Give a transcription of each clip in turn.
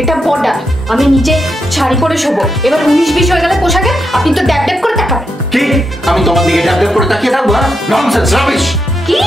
এটা বর্ডার আমি নিচে শাড়ি পরে শোবো এবার উনিশ বিশ হয়ে গেলে পোশাকে আপনি তো ড্যাব ড্যাব করে তাকাবেন কি আমি তোমার দিকে ড্যাব ড্যাব করে তাকিয়ে থাকব হ্যাঁ ননসেন্স রাবিশ কি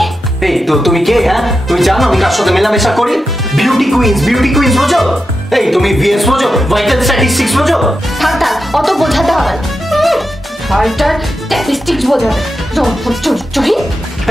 এই তো তুমি কে হ্যাঁ তুমি জানো আমি কার সাথে মেলামেশা করি বিউটি কুইন্স বিউটি কুইন্স বোঝো এই তুমি ভিএস বোঝো ভাইটাল স্ট্যাটিস্টিক্স বোঝো থাক থাক অত বোঝাতে হবে না ভাইটার স্ট্যাটিস্টিক্স বোঝাবে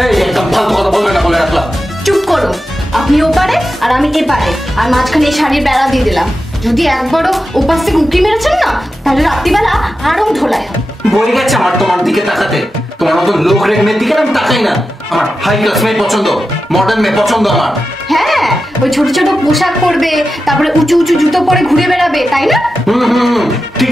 এই একদম ফালতু কথা বলবে না বলে রাখলাম চুপ করো আপনি ওপারে আর আমি এপারে আর মাঝখানে এই শাড়ির বেড়া দিয়ে দিলাম। যদি একবারও ওপাশ থেকে উঁকি মেরেছেন না তাহলে রাত্রিবেলা আরও ঢোলায়। বয়ে গেছে আমার তোমার দিকে তাকাতে। তোমার মতো লোক রেট মেয়ের দিকে আমি তাকাই না। আমার হাই ক্লাস মেয়ে পছন্দ মডার্ন মেয়ে পছন্দ আমার। হ্যাঁ ওই ছোট ছোট পোশাক পরবে তারপরে উঁচু উঁচু জুতো পরে ঘুরে বেড়াবে তাই না? হুম হুম হুম, ঠিক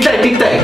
তাই ঠিক তাই।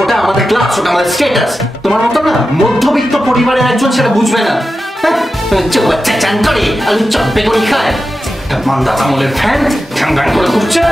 ওটা আমাদের ক্লাস ওটা আমাদের স্ট্যাটাস তোমার মতো না মধ্যবিত্ত পরিবারের একজন সেটা বুঝবে না। হ্যাঁ, চোখ বাচ্চা চান করে আলু চপ বেগুনি খায় মান্দা আমলের ফ্যান ঠ্যাং ঠ্যাং করে ঘুরছে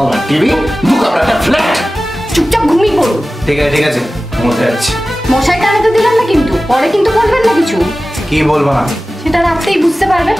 আমার টিভি দু ফ্ল্যাট চুপচাপ ঘুমিয়ে পড়ুন ঠিক আছে ঠিক আছে মধ্যে যাচ্ছে মশাই টানাতে দিলাম না কিন্তু পরে কিন্তু বলবেন না কিছু কি বলব না সেটা রাত্রেই বুঝতে পারবেন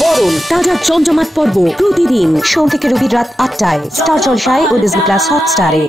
বরণ তাজা জমজমাট পর্ব প্রতিদিন সোম থেকে রবি রাত আটটায়। স্টার জলসায় ও ডিজনি প্লাস হটস্টারে।